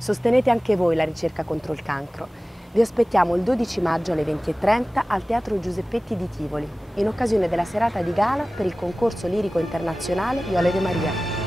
Sostenete anche voi la ricerca contro il cancro. Vi aspettiamo il 12 maggio alle 20.30 al Teatro Giuseppetti di Tivoli, in occasione della serata di gala per il concorso lirico internazionale Iole De Maria.